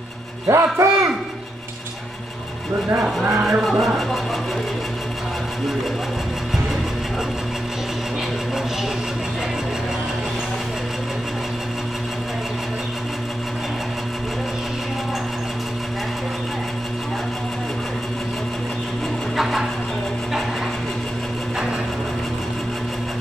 Two. Good now, nine every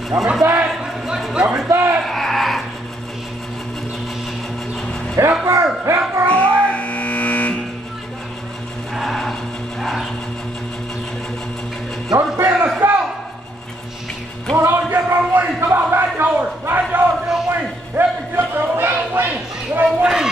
Coming back! Coming back! Help her! Help her! Go to bed, let's go! Come on, get on the wing! Come on, ride your horse! Ride your horse, on the wing! Help me get the wing! Get on the wing!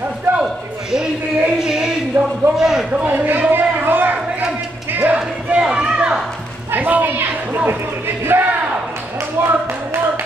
Let's go! Easy, easy, easy! Don't go running! Come on, man, go running, go running! Help, get down, get down! Come on, come on! Yeah! That'll work, that'll work!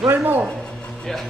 Three more. Yeah.